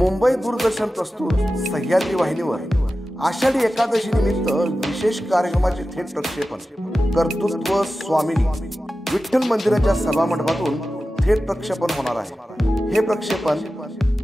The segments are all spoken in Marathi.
मुंबई दूरदर्शन प्रस्तुत सह्याद्री वाहिनीवर. आषाढी एकादशी निमित्त विशेष कार्यक्रमाचे थेट प्रक्षेपण. कर्तृत्व स्वामिनी. विठ्ठल मंदिराच्या सभामंडपातून थेट प्रक्षेपण होणार आहे. हे प्रक्षेपण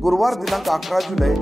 गुरुवार दिनांक अकरा जुलै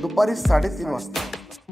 दुपारी साडेतीन वाजता.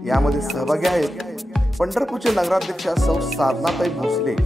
यामध्ये सहभागी आहेत पंढरपूरचे नगराध्यक्षा सौ साधनाताई भोसले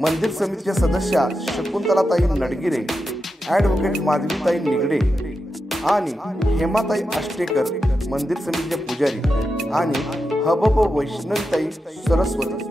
मंदिर समितीच्या सदस्या शकुंतलाताई नडगिरे ॲडव्होकेट माधवीताई निगडे आणि हेमाताई आष्टेकर मंदिर समितीचे पुजारी आणि हबब वैष्णवीताई सरस्वती.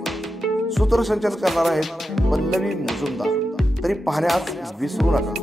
सूत्रसंचालन करणार आहेत पल्लवी मुजुमदार. तरी पाहण्यास विसरू नका.